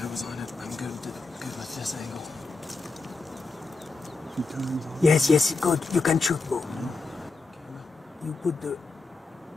good with, it, good with this angle. He turns off. Yes, yes, good. You can shoot both. You put the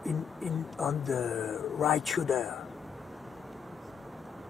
in in on the right shoulder.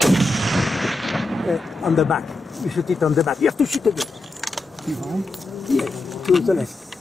Uh, on the back. You shoot it on the back. You have to shoot again. Behind? Yes, to the left.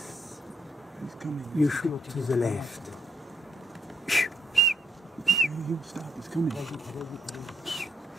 He's coming. You shoot to the left. He'll stop. He's coming.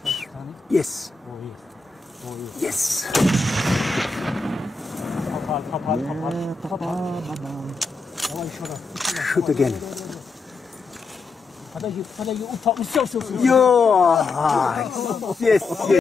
Yes. Oh yes. Oh yes. Yes. Hop hard, hop hard, hop hard, hop hard. Shoot again. Yeah. Yes. yes.